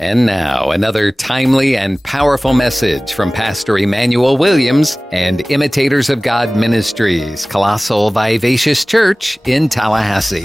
And now, another timely and powerful message from Pastor Emmanuel Williams and Imitators of God Ministries, Colossal Vivacious Church in Tallahassee.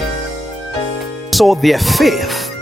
Saw their faith.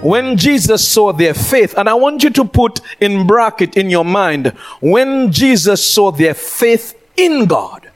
when Jesus saw their faith, and I want you to put in bracket in your mind, when Jesus saw their faith in God.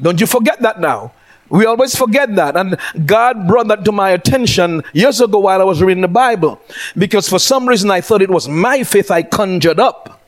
Don't you forget that now. We always forget that. And God brought that to my attention years ago while I was reading the Bible. Because for some reason I thought it was my faith I conjured up.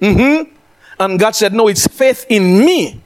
Mm-hmm. And God said, no, it's faith in me.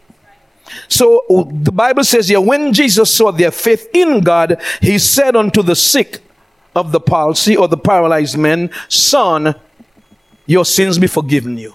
So the Bible says here, when Jesus saw their faith in God, he said unto the sick of the palsy or the paralyzed man, Son, your sins be forgiven you.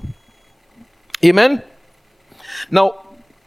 Amen. Now,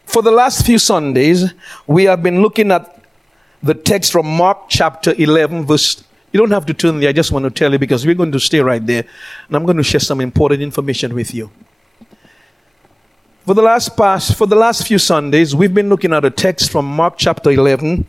for the last few Sundays, we have been looking at the text from Mark chapter 11, verse. You don't have to turn there, I just want to tell you because we're going to stay right there and I'm going to share some important information with you. For the last past, for the last few Sundays, we've been looking at a text from Mark chapter 11,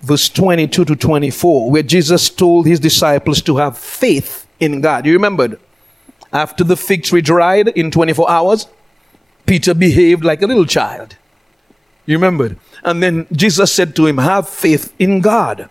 verse 22 to 24, where Jesus told his disciples to have faith in God. You remembered? After the fig tree dried in 24 hours, Peter behaved like a little child. You remembered? And then Jesus said to him, Have faith in God.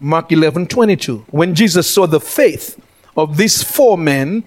Mark 11 22. When Jesus saw the faith of these four men,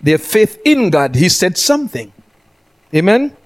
their faith in God, he said something. Amen?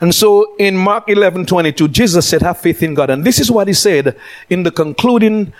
And so in Mark 11 22, Jesus said, Have faith in God. And this is what he said in the concluding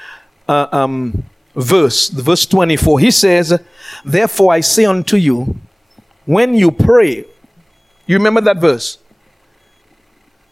uh, um, verse, verse 24. He says, Therefore I say unto you, when you pray, you remember that verse?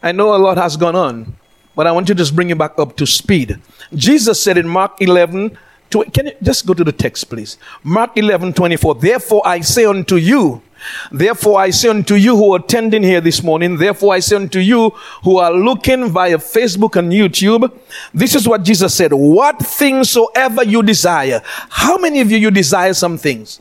I know a lot has gone on, but I want you to just bring it back up to speed. Jesus said in Mark 11, can you just go to the text, please? Mark 11, 24. Therefore I say unto you, Therefore, I say unto you who are attending here this morning, therefore, I say unto you who are looking via Facebook and YouTube, this is what Jesus said What things soever you desire. How many of you, you desire some things?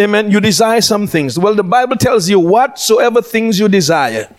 Amen. You desire some things. Well, the Bible tells you whatsoever things you desire,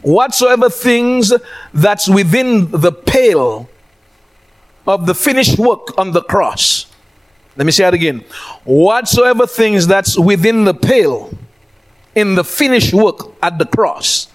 whatsoever things that's within the pale of the finished work on the cross. Let me say that again. Whatsoever things that's within the pale in the finished work at the cross.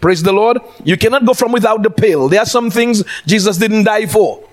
Praise the Lord. You cannot go from without the pale. There are some things Jesus didn't die for.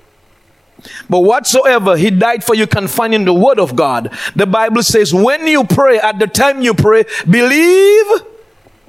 But whatsoever he died for, you can find in the word of God. The Bible says, when you pray, at the time you pray, believe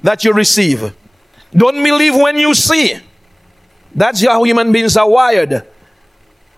that you receive. Don't believe when you see. That's how human beings are wired.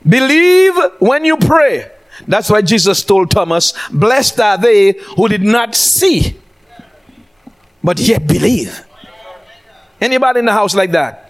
Believe when you pray. That's why Jesus told Thomas, Blessed are they who did not see, but yet believe. Anybody in the house like that?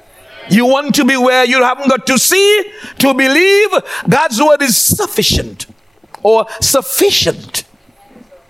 You want to be where you haven't got to see to believe God's word is sufficient or sufficient.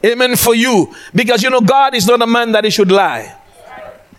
Amen for you. Because you know, God is not a man that he should lie.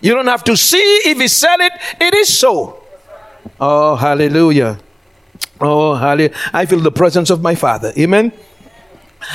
You don't have to see if he said it, it is so. Oh, hallelujah. Oh, hallelujah. I feel the presence of my Father. Amen.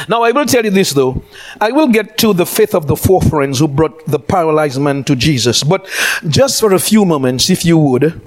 Now, I will tell you this though. I will get to the faith of the four friends who brought the paralyzed man to Jesus. But just for a few moments, if you would,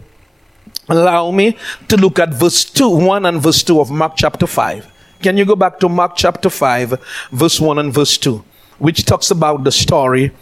allow me to look at verse 2, 1 and verse 2 of Mark chapter 5. Can you go back to Mark chapter 5, verse 1 and verse 2, which talks about the story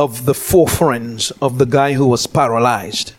of the four friends of the guy who was paralyzed.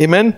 Amen.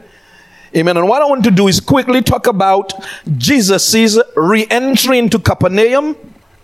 Amen. And what I want to do is quickly talk about Jesus' re entry into Capernaum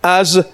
as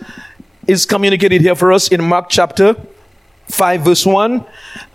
is communicated here for us in Mark chapter 5 verse 1.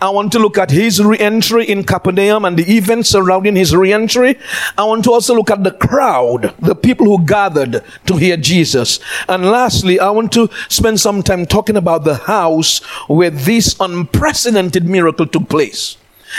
I want to look at his re-entry in Capernaum and the events surrounding his re-entry. I want to also look at the crowd, the people who gathered to hear Jesus. And lastly, I want to spend some time talking about the house where this unprecedented miracle took place.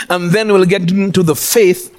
And then we'll get into the faith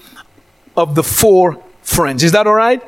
of the four friends. Is that all right?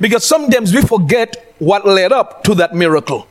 Because sometimes we forget what led up to that miracle.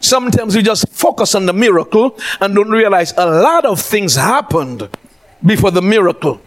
Sometimes we just focus on the miracle and don't realize a lot of things happened before the miracle.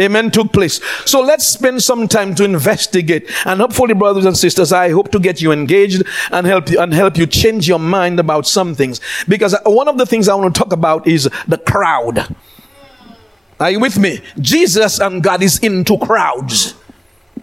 Amen took place. So let's spend some time to investigate. And hopefully, brothers and sisters, I hope to get you engaged and help you and help you change your mind about some things. Because one of the things I want to talk about is the crowd. Are you with me? Jesus and God is into crowds.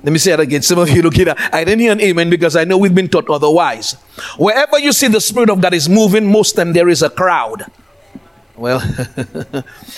Let me say it again. Some of you look at I didn't hear an amen because I know we've been taught otherwise. Wherever you see the Spirit of God is moving, most time there is a crowd. Well,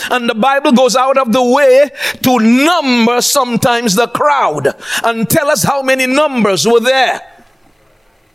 and the Bible goes out of the way to number sometimes the crowd and tell us how many numbers were there.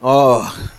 Oh.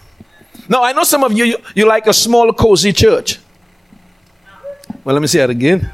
Now, I know some of you, you, you like a small, cozy church. Well, let me say it again.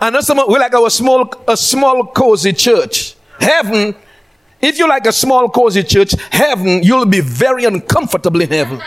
I know some of we like our small, a small, cozy church. Heaven, if you like a small, cozy church, heaven, you'll be very uncomfortable in heaven.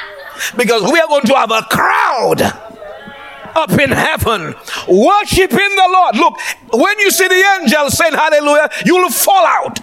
Because we are going to have a crowd up in heaven worshiping the Lord. Look, when you see the angels saying hallelujah, you'll fall out.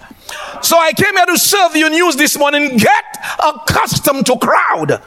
So I came here to serve you news this morning. Get accustomed to crowd.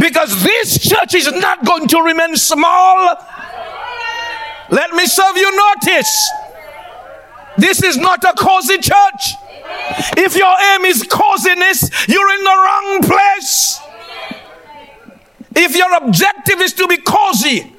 Because this church is not going to remain small. Let me serve you notice. This is not a cozy church. If your aim is coziness, you're in the wrong place. If your objective is to be cozy,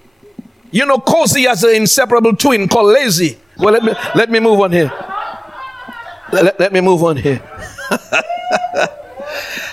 you know, cozy has an inseparable twin called lazy. Well, let me let me move on here. Let, let me move on here.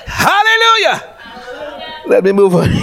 Hallelujah. Let me move on.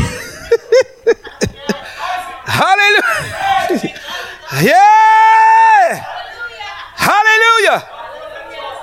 Hallelujah. Yeah. Hallelujah.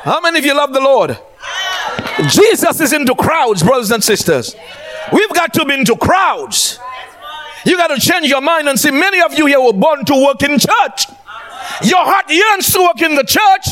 How many of you love the Lord? Jesus is into crowds, brothers and sisters. We've got to be into crowds. You got to change your mind and see many of you here were born to work in church. Your heart yearns to work in the church.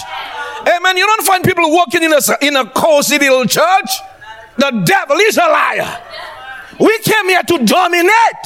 Amen. You don't find people working in a, in a cozy little church. The devil is a liar. We came here to dominate,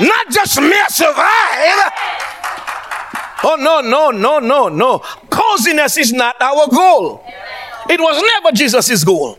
not just mere survive. Oh, no, no, no, no, no. Coziness is not our goal. It was never Jesus' goal.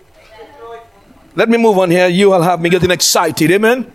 Let me move on here. You will have me getting excited. Amen.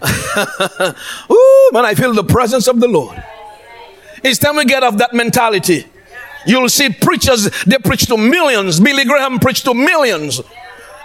Ooh, man, I feel the presence of the Lord. It's time we get off that mentality. You'll see preachers, they preach to millions. Billy Graham preached to millions.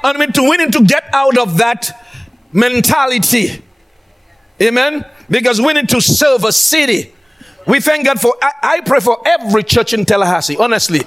I mean, to, we need to get out of that mentality. Amen? Because we need to serve a city. We thank God for, I, I pray for every church in Tallahassee, honestly,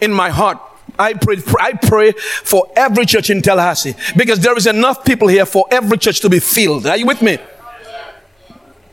in my heart. I pray, I pray for every church in Tallahassee because there is enough people here for every church to be filled. Are you with me?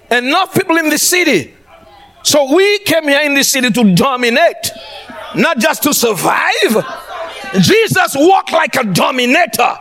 Enough people in the city. So we came here in this city to dominate, not just to survive. Jesus walked like a dominator.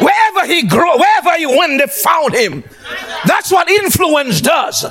Wherever he grew, wherever he went, they found him. That's what influence does.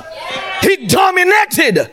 He dominated.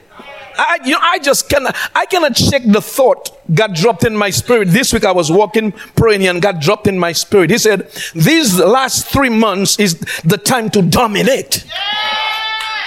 I, you know, I just cannot, I cannot shake the thought God dropped in my spirit. This week I was walking, praying, and God dropped in my spirit. He said, these last three months is the time to dominate.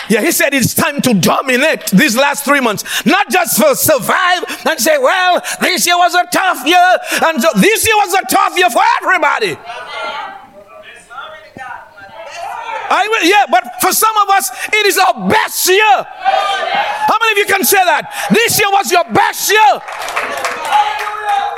Yeah, he said it's time to dominate these last three months. Not just for survive and say, well, this year was a tough year. And so this year was a tough year for everybody. I, yeah, but for some of us, it is our best year. How many of you can say that? This year was your best year.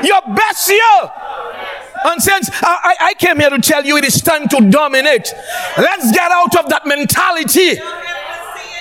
Your best year. And since I, I came here to tell you it is time to dominate, let's get out of that mentality.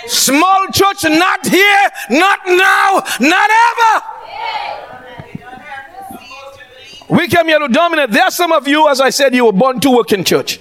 Small church, not here, not now, not ever. We came here to dominate. There are some of you, as I said, you were born to work in church.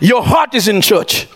Your heart is in church.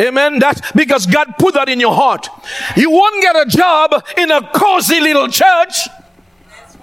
Amen. That's because God put that in your heart. You won't get a job in a cozy little church.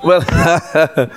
Well,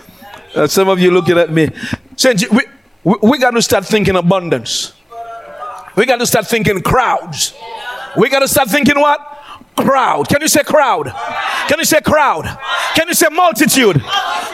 uh, some of you looking at me. Since we, we, we got to start thinking abundance. We got to start thinking crowds. We got to start thinking what? Crowd. Can you say crowd? Can you say crowd? Can you say multitude?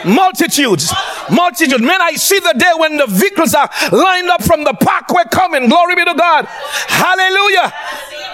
Multitudes. Multitude. Man, I see the day when the vehicles are lined up from the parkway coming. Glory be to God. Hallelujah.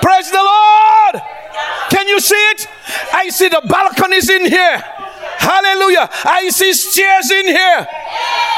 Praise the Lord. Can you see it? I see the balconies in here. Hallelujah. I see stairs in here.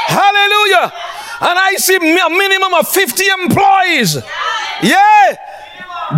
Hallelujah. And I see a minimum of 50 employees. Yeah.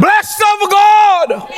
Blessed of God.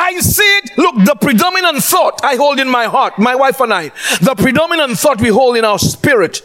I see it. Look, the predominant thought I hold in my heart, my wife and I, the predominant thought we hold in our spirit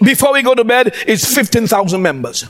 before we go to bed is 15,000 members.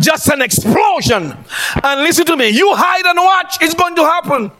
just an explosion. And listen to me, you hide and watch, it's going to happen.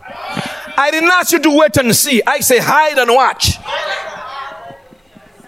I didn't ask you to wait and see. I say hide and watch.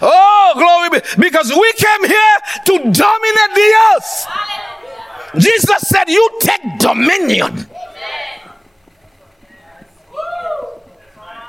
oh, glory be. Because we came here to dominate the earth. Jesus said, You take dominion.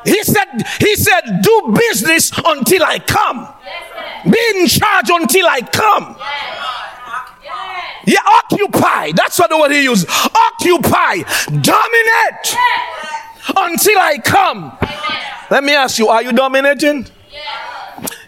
He said, He said, do business until I come. Be in charge until I come. Yeah, occupy. That's what the word he used. Occupy. Dominate until I come. Let me ask you, are you dominating?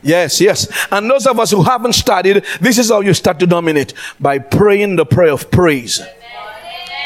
Yes, yes. And those of us who haven't studied, this is how you start to dominate by praying the prayer of praise.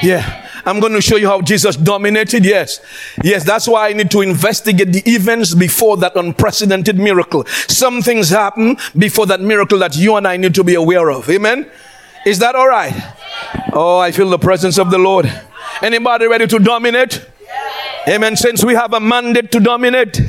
Yeah. I'm going to show you how Jesus dominated. Yes. Yes, that's why I need to investigate the events before that unprecedented miracle. Some things happen before that miracle that you and I need to be aware of. Amen. Is that all right? Oh, I feel the presence of the Lord. Anybody ready to dominate? Amen. Since we have a mandate to dominate,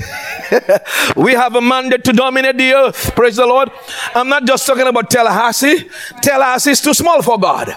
we have a mandate to dominate the earth. Praise the Lord. I'm not just talking about Tallahassee. Tallahassee is too small for God.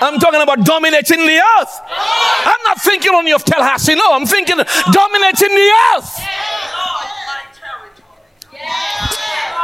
I'm talking about dominating the earth. I'm not thinking only of Tallahassee. No, I'm thinking dominating the earth.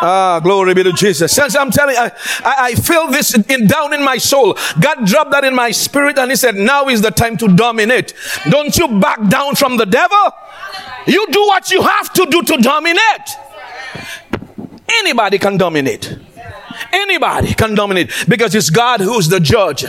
Ah, glory be to Jesus. Since I'm telling I, I, I feel this in, down in my soul. God dropped that in my spirit and He said, Now is the time to dominate. Don't you back down from the devil. You do what you have to do to dominate. Anybody can dominate. Anybody can dominate because it's God who's the judge.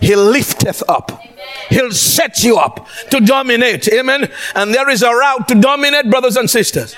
He lifteth up. He'll set you up to dominate. Amen. And there is a route to dominate, brothers and sisters.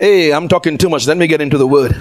Hey, I'm talking too much. Let me get into the word.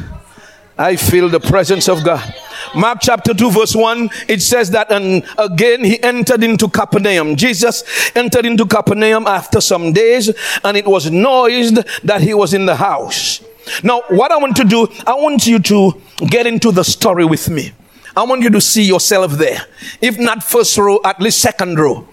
I feel the presence of God. Mark chapter 2, verse 1, it says that, and again he entered into Capernaum. Jesus entered into Capernaum after some days, and it was noised that he was in the house. Now, what I want to do, I want you to get into the story with me. I want you to see yourself there. If not first row, at least second row.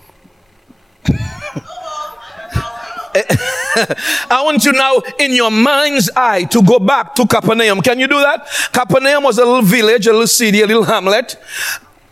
I want you now in your mind's eye to go back to Capernaum. Can you do that? Capernaum was a little village, a little city, a little hamlet.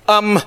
Um,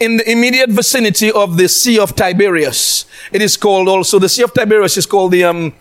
in the immediate vicinity of the Sea of Tiberias. It is called also, the Sea of Tiberias is called the, um,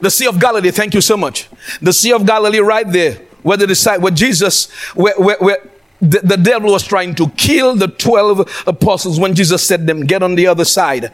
the Sea of Galilee. Thank you so much. The Sea of Galilee right there, where the disciples, where Jesus, where, where, where the, the, devil was trying to kill the 12 apostles when Jesus said them, get on the other side.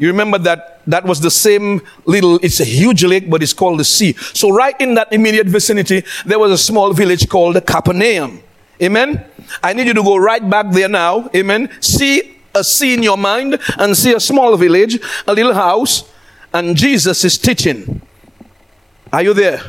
You remember that that was the same little, it's a huge lake, but it's called the sea. So right in that immediate vicinity, there was a small village called Capernaum. Amen. I need you to go right back there now. Amen. See a sea in your mind and see a small village, a little house, and Jesus is teaching. Are you there?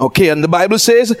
Okay, and the Bible says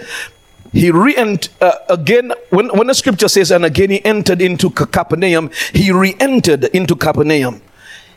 he re-entered uh, again when, when the scripture says and again he entered into capernaum he re-entered into capernaum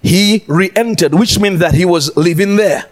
he re-entered which means that he was living there.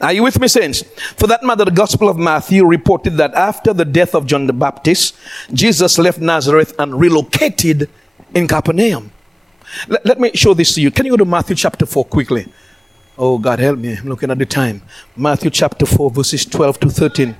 Are you with me saints? For that matter the gospel of matthew reported that after the death of john the baptist jesus left nazareth and relocated in capernaum. Let, let me show this to you. Can you go to matthew chapter 4 quickly? Oh god help me. I'm looking at the time. Matthew chapter 4 verses 12 to 13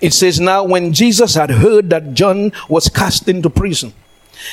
it says, Now when Jesus had heard that John was cast into prison,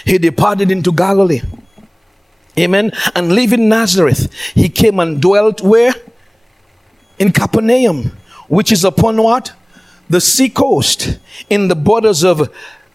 he departed into Galilee. Amen. And leaving Nazareth, he came and dwelt where? In Capernaum, which is upon what? The sea coast, in the borders of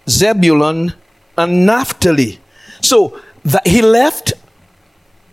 Zebulun and Naphtali. So that he left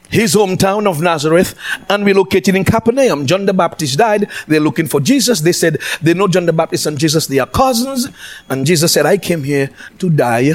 his hometown of Nazareth and relocated in Capernaum. John the Baptist died. They're looking for Jesus. They said they know John the Baptist and Jesus, they are cousins. And Jesus said, I came here to die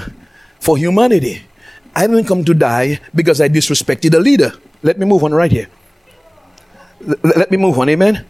for humanity. I didn't come to die because I disrespected a leader. Let me move on right here. Let me move on, amen?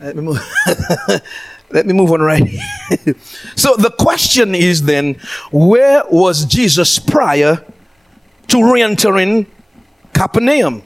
Let me move. Let me move on right here. so the question is then, where was Jesus prior to re-entering Capernaum.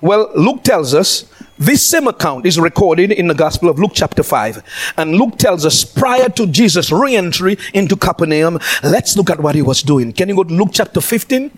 Well, Luke tells us this same account is recorded in the Gospel of Luke, chapter 5. And Luke tells us prior to Jesus' re entry into Capernaum, let's look at what he was doing. Can you go to Luke chapter 15?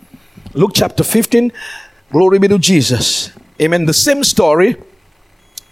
Luke chapter 15. Glory be to Jesus. Amen. The same story.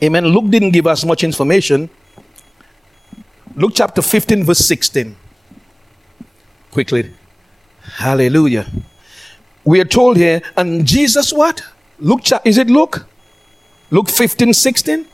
Amen. Luke didn't give us much information. Luke chapter 15, verse 16. Quickly. Hallelujah. We are told here, and Jesus what? Luke, is it Luke? Luke 15, 16?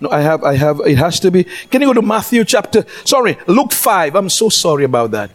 No, I have, I have, it has to be. Can you go to Matthew chapter, sorry, Luke 5. I'm so sorry about that.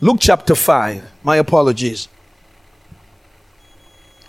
Luke chapter 5. My apologies.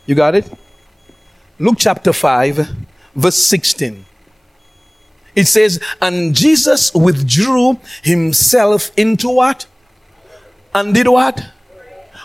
You got it? Luke chapter 5, verse 16. It says, And Jesus withdrew himself into what? And did what?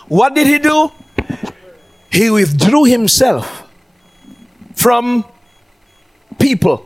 What did he do? He withdrew himself from people.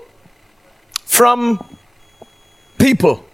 From people.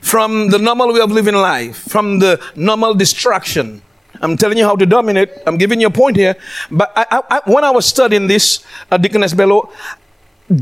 From the normal way of living life. From the normal distraction. I'm telling you how to dominate. I'm giving you a point here. But I, I, when I was studying this uh, Deaconess Bello,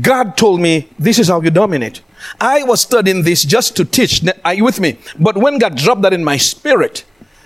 God told me, this is how you dominate. I was studying this just to teach. Are you with me? But when God dropped that in my spirit,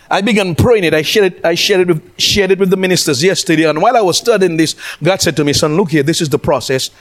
I began praying it. I shared it, I shared it, with, shared it with the ministers yesterday. And while I was studying this, God said to me, son, look here, this is the process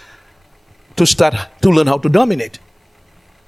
to start to learn how to dominate.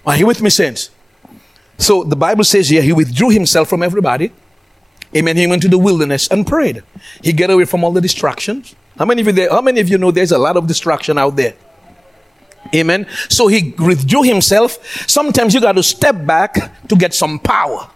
Are you with me, saints? So the Bible says here, he withdrew himself from everybody. Amen. He went to the wilderness and prayed. He get away from all the distractions. How many of you there, how many of you know there's a lot of distraction out there? Amen. So he withdrew himself. Sometimes you got to step back to get some power.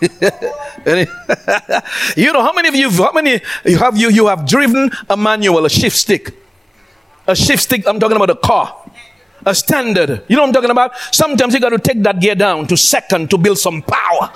you know how many of you how many you have you you have driven a manual a shift stick? A shift stick i'm talking about a car. A standard. You know what i'm talking about? Sometimes you got to take that gear down to second to build some power.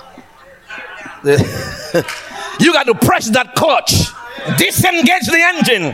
You got to press that clutch. Disengage the engine.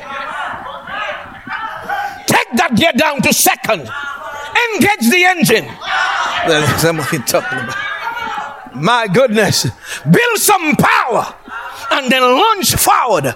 Take that gear down to second. Engage the engine. That's what he talking about. My goodness. Build some power and then launch forward.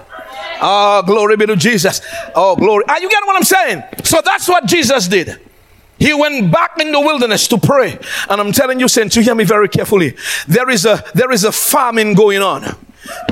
Oh, glory be to Jesus. Oh, glory. Are you getting what I'm saying? So that's what Jesus did. He went back in the wilderness to pray. And I'm telling you, saints, you hear me very carefully. There is a there is a famine going on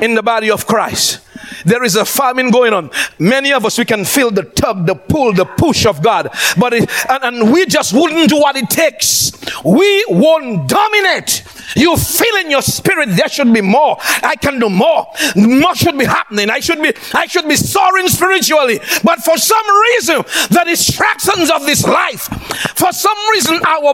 in the body of Christ. There is a famine going on. Many of us, we can feel the tug, the pull, the push of God. But it, and, and we just wouldn't do what it takes. We won't dominate. You feel in your spirit there should be more. I can do more. More should be happening. I should be, I should be soaring spiritually. But for some reason, the distractions of this life, for some reason, our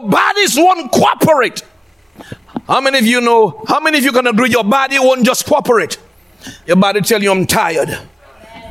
bodies won't cooperate. How many of you know? How many of you can agree your body won't just cooperate? Your body tell you I'm tired.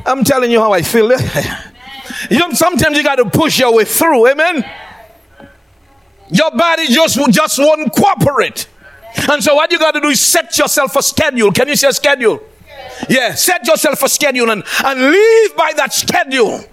I'm telling you how I feel. you know, sometimes you got to push your way through. Amen. Your body just just won't cooperate. And so what you got to do is set yourself a schedule. Can you say a schedule? Yeah, set yourself a schedule and, and live by that schedule.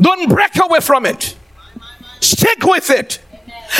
Don't break away from it. Stick with it.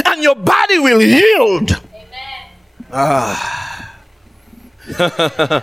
And your body will yield. Ah.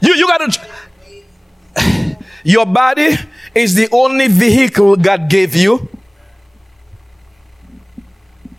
you you got to. Your body is the only vehicle God gave you.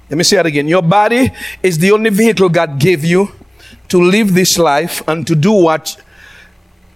Let me say that again. Your body is the only vehicle God gave you to live this life and to do what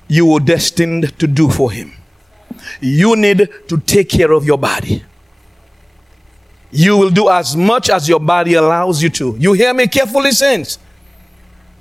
you were destined to do for Him. You need to take care of your body. You will do as much as your body allows you to. You hear me carefully, saints?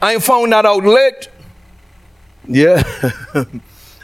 I found that out late. Yeah.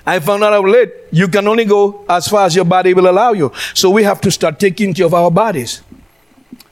I found that out late. You can only go as far as your body will allow you. So we have to start taking care of our bodies.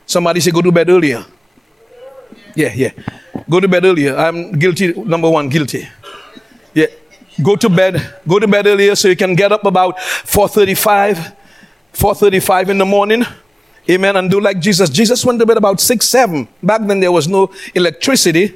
Somebody say, go to bed earlier. Yeah, yeah. Go to bed earlier. I'm guilty. Number one, guilty. Yeah. Go to bed. Go to bed earlier so you can get up about 4:35, 4:35 in the morning. Amen. And do like Jesus. Jesus went to bed about six, seven. Back then there was no electricity.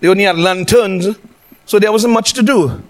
They only had lanterns, so there wasn't much to do.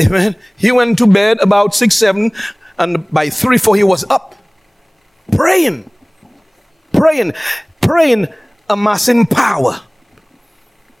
Amen. He went to bed about six, seven, and by three, four, he was up praying, praying, praying, amassing power,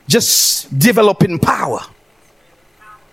just developing power.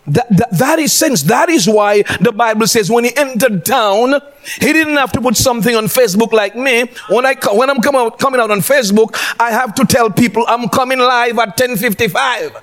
That, that, that is sense. That is why the Bible says when he entered town, he didn't have to put something on Facebook like me. When I when I'm coming out, coming out on Facebook, I have to tell people I'm coming live at 10:55.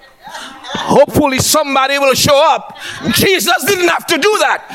Hopefully, somebody will show up. Jesus didn't have to do that.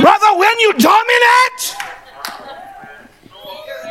Brother, when you dominate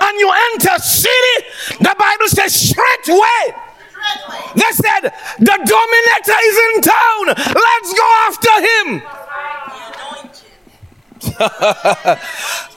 and you enter city, the Bible says straightway. They said, the dominator is in town. Let's go after him.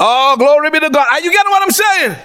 oh, glory be to God. Are you getting what I'm saying?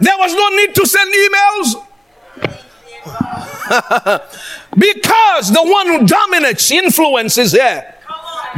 There was no need to send emails. because the one who dominates influences here.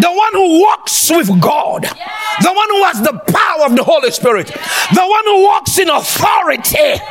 The one who walks with God, the one who has the power of the Holy Spirit, the one who walks in authority.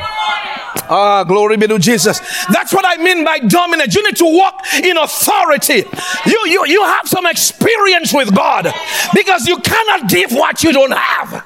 Ah, glory be to Jesus. That's what I mean by dominant. You need to walk in authority. You, you, you have some experience with God because you cannot give what you don't have.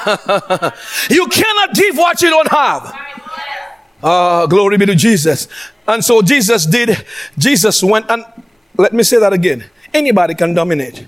you cannot give what you don't have. Ah, glory be to Jesus. And so Jesus did, Jesus went and let me say that again. Anybody can dominate.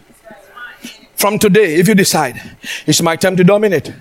From today, if you decide, it's my time to dominate.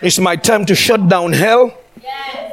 It's my time to shut down hell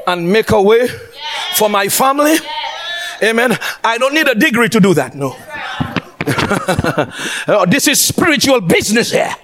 and make a way for my family. Amen. I don't need a degree to do that. No. oh, this is spiritual business here.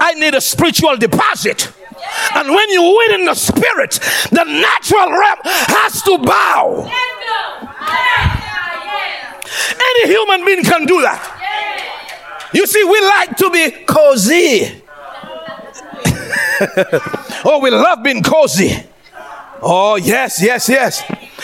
I need a spiritual deposit. And when you win in the spirit, the natural realm has to bow. Any human being can do that. You see, we like to be cozy. oh, we love being cozy. Oh, yes, yes, yes.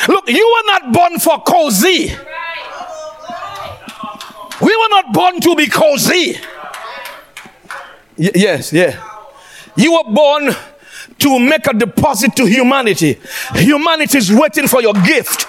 Look, you were not born for cozy. We were not born to be cozy. Y- yes, yeah. You were born to make a deposit to humanity. Humanity is waiting for your gift.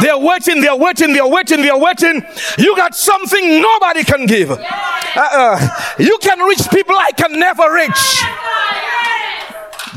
They're waiting, they're waiting, they're waiting, they're waiting. You got something nobody can give. Uh-uh. You can reach people I can never reach.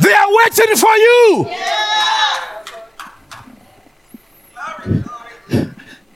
They are waiting for you.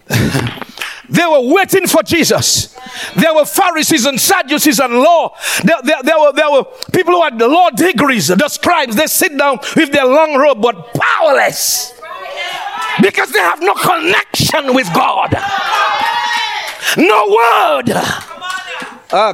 They were waiting for Jesus. There were Pharisees and Sadducees and law. There, there, there, were, there were people who had law degrees, the scribes. They sit down with their long robe, but powerless because they have no connection with God. No word. Uh.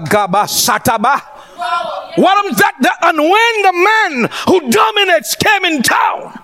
What am that, that? And when the man who dominates came in town,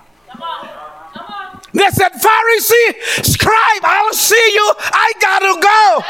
they said, Pharisee, scribe, I'll see you. I gotta go.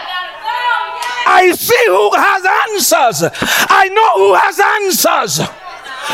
I see who has answers. I know who has answers.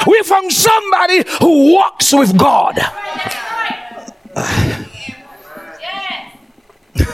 We found somebody who walks with God.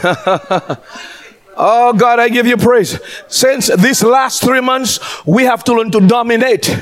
oh God, I give you praise. Since these last three months, we have to learn to dominate.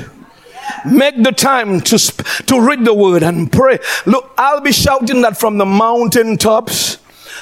Make the time to, sp- to read the word and pray. Look, I'll be shouting that from the mountain tops.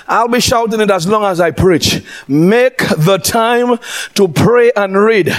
I'll be shouting it as long as I preach. Make the time to pray and read.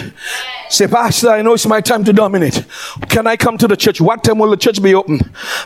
Say, Pastor, I know it's my time to dominate. Can I come to the church? What time will the church be open?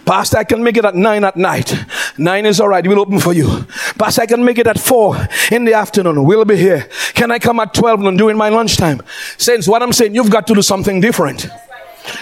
Pastor, I can make it at nine at night. Nine is all right. We'll open for you. Pastor, I can make it at four in the afternoon. We'll be here. Can I come at 12 and during my lunchtime? Since what I'm saying, you've got to do something different.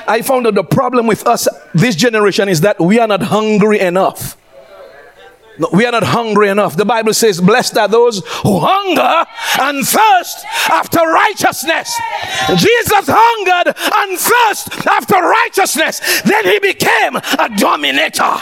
I found that the problem with us, this generation, is that we are not hungry enough. We are not hungry enough. The Bible says, Blessed are those who hunger and thirst after righteousness. Jesus hungered and thirst after righteousness. Then he became a dominator.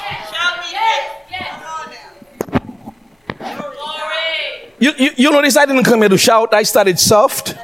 You, you, you notice I didn't come here to shout, I started soft.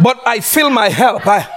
But I feel my help. I,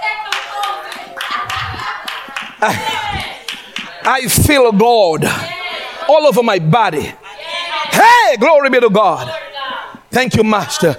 I, I feel God all over my body. Hey, glory be to God. Thank you, Master.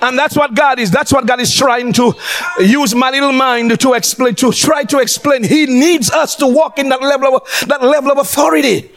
And that's what God is. That's what God is trying to use my little mind to explain, to try to explain. He needs us to walk in that level of, that level of authority.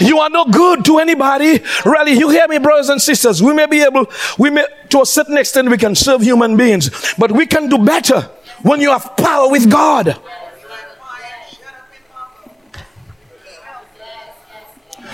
You are no good to anybody. Really, you hear me, brothers and sisters. We may be able, we may, to a certain extent, we can serve human beings, but we can do better when you have power with God.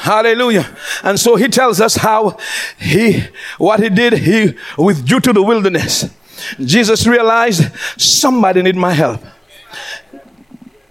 Hallelujah. And so he tells us how he, what he did, he withdrew to the wilderness. Jesus realized somebody need my help.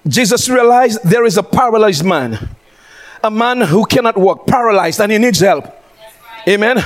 Jesus realized there is a paralyzed man. a man who cannot walk, paralyzed, and he needs help. Amen.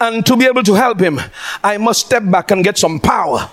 And to be able to help him, I must step back and get some power.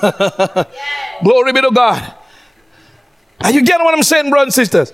Glory be to God. Are you getting what I'm saying, brothers and sisters?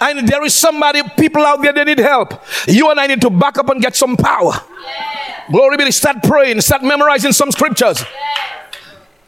And there is somebody, people out there, they need help. You and I need to back up and get some power. Yeah. Glory be to start praying, start memorizing some scriptures. Yeah.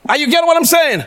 Are you getting what I'm saying?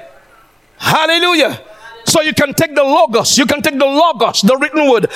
Hallelujah. So you can take the logos, you can take the logos, the written word,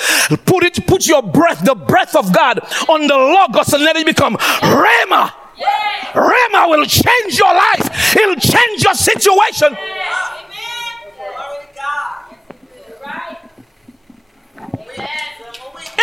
put it, put your breath, the breath of God on the logos and let it become Rhema. Yeah. Rhema will change your life. It'll change your situation.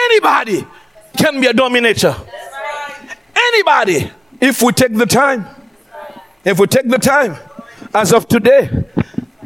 Anybody can be a dominator. Anybody, if we take the time. If we take the time, as of today,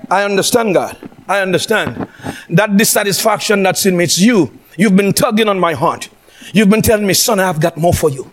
I understand God. I understand that dissatisfaction that's in me, it's you. You've been tugging on my heart. You've been telling me, son, I've got more for you.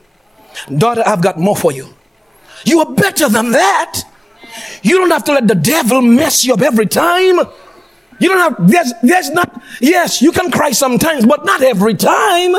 Daughter, I've got more for you. You are better than that. You don't have to let the devil mess you up every time. You don't have, there's, there's not, yes, you can cry sometimes, but not every time.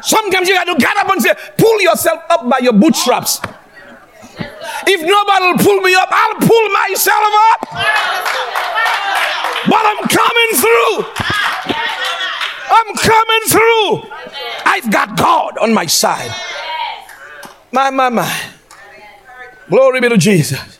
Sometimes you got to get up and say, pull yourself up by your bootstraps. If nobody will pull me up, I'll pull myself up. But I'm coming through. I'm coming through. I've got God on my side. My, my, my. Glory be to Jesus.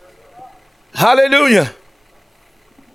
Hallelujah.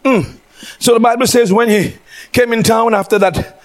Mm. So the Bible says when he came in town after that,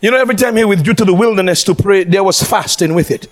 you know, every time he withdrew to the wilderness to pray, there was fasting with it.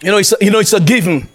You know, it's a, you know, it's a given.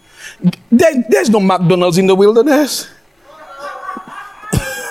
There, there's no McDonald's in the wilderness.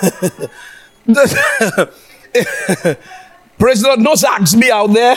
Praise the Lord, no out there.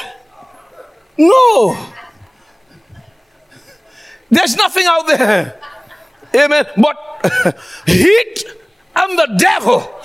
No. There's nothing out there. Amen. But heat and the devil.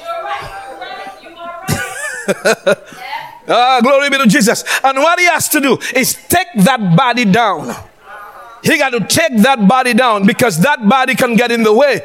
ah, glory be to Jesus. And what he has to do is take that body down. He got to take that body down because that body can get in the way.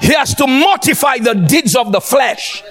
He has to mortify the deeds of the flesh.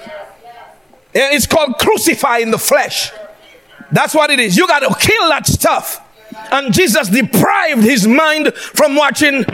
It's called crucifying the flesh. That's what it is. You got to kill that stuff. And Jesus deprived his mind from watching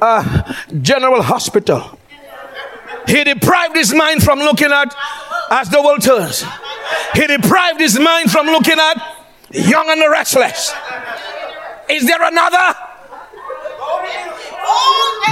uh, General Hospital. He deprived his mind from looking at as the world turns. He deprived his mind from looking at young and restless. Is there another?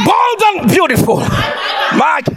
Bold and beautiful. My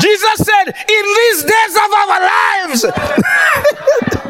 Jesus said, in these days of our lives.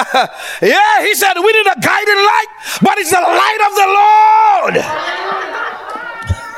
yeah, he said, we need a guiding light, but it's the light of the Lord.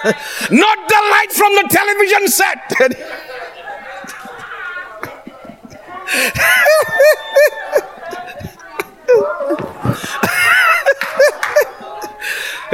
Not the light from the television set.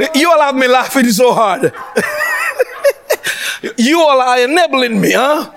you all have me laughing so hard. you all are enabling me, huh?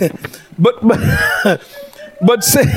but but but say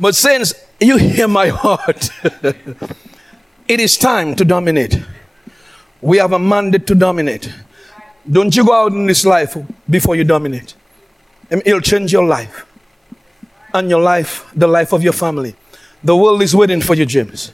but since you hear my heart. It is time to dominate. We have a mandate to dominate. Don't you go out in this life before you dominate. It'll change your life. And your life the life of your family. The world is waiting for you james.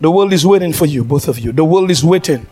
The world is waiting for you both of you. The world is waiting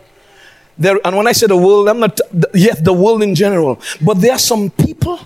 there, and when I say the world, I'm not, yes, the world in general. But there are some people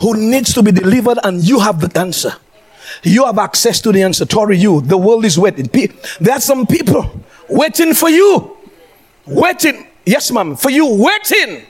who needs to be delivered and you have the answer. You have access to the answer. Tori, you, the world is waiting. There are some people waiting for you. Waiting. Yes, ma'am. For you, waiting.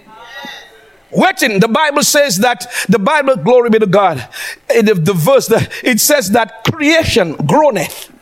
Waiting. The Bible says that, the Bible, glory be to God. Eh, the, the verse, that it says that creation groaneth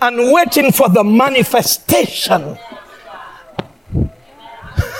and waiting for the manifestation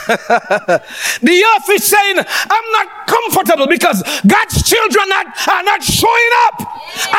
the earth is saying, I'm not comfortable because God's children are, are not showing up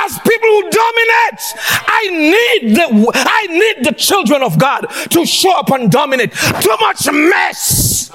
as people who dominate. I need the I need the children of God to show up and dominate. Too much mess.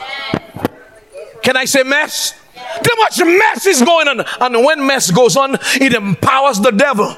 Can I say mess? Too much mess is going on. And when mess goes on, it empowers the devil.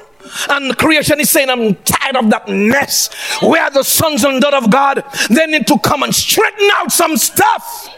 And creation is saying, I'm tired of that mess. We are the sons and daughters of God. They need to come and straighten out some stuff.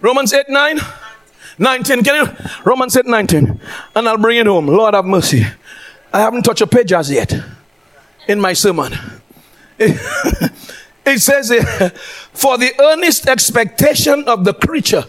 Romans 8 9. 19. Can you? Romans 8 19. And I'll bring it home. Lord have mercy. I haven't touched a page as yet in my sermon. It, says, For the earnest expectation of the creature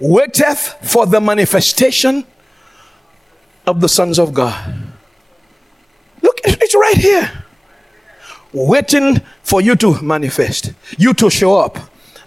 waiteth for the manifestation of the sons of God. Look, it's right here. Waiting for you to manifest, you to show up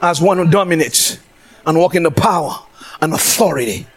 as one who dominates and walk in the power and authority.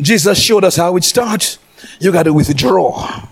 Jesus showed us how it starts. You got to withdraw.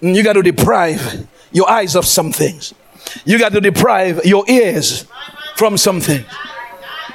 You got to deprive your eyes of some things. You got to deprive your ears from some things.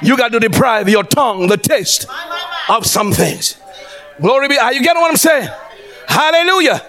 You got to deprive your tongue, the taste of some things. Glory be. Are you getting what I'm saying? Hallelujah.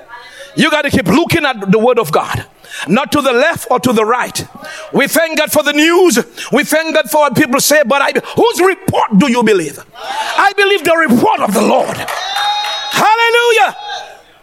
You got to keep looking at the word of God not to the left or to the right. We thank God for the news. We thank God for what people say, but I, whose report do you believe? I believe the report of the Lord. Hallelujah.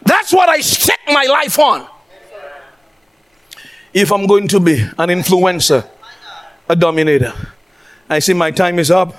That's what I set my life on. If I'm going to be an influencer, a dominator, I see my time is up.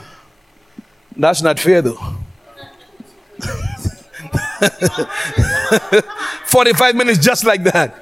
That's not fair though. 45 minutes just like that.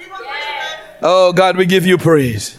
Oh, God, we give you praise.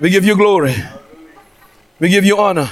We give you glory. We give you honor.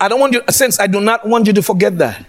I don't want you, since I do not want you to forget that.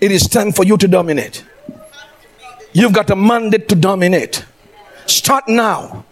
It is time for you to dominate. You've got a mandate to dominate. Start now.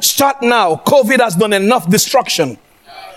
Start now. COVID has done enough destruction.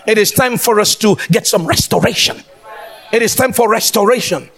It is time for us to get some restoration. It is time for restoration.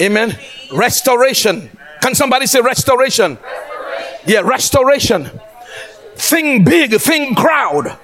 Amen. Restoration. Can somebody say restoration? Yeah, restoration. Think big, think crowd.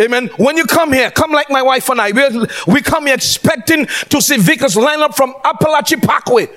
Amen. When you come here, come like my wife and I. We, we come here expecting to see vehicles line up from Apalachee Parkway.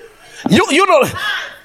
You, you know,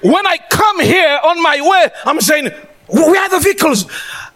when I come here on my way, I'm saying, where are the vehicles?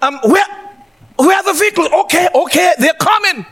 Um, where, where are the vehicles? Okay, okay, they're coming.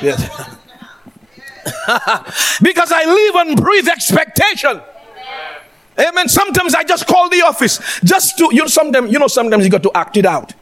Yes. because I live and breathe expectation. Amen. Sometimes I just call the office just to, you know, sometimes, you know, sometimes you got to act it out.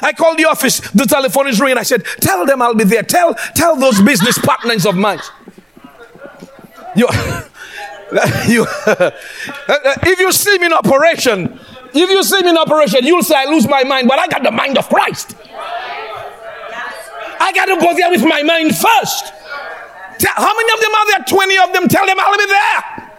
I called the office, the telephone is ringing. I said, tell them I'll be there. Tell, tell those business partners of mine. You, you, if you see me in operation, if you see me in operation, you'll say I lose my mind, but I got the mind of Christ. I got to go there with my mind first. How many of them are there? 20 of them. Tell them I'll be there.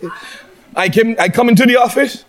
I came, I come into the office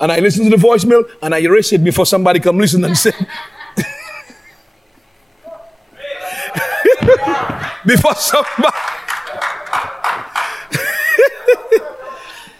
and I listen to the voicemail and I erase it before somebody come listen and say. before somebody.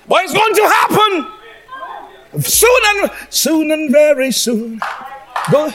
But it's going to happen soon and soon and very soon. Go.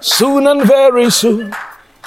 Soon and very soon.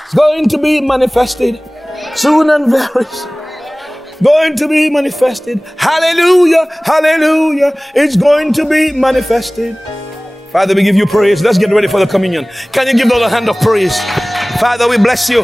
It's going to be manifested. Soon and very soon going to be manifested. Hallelujah, hallelujah. It's going to be manifested. Father, we give you praise. Let's get ready for the communion. Can you give the a hand of praise? Father, we bless you.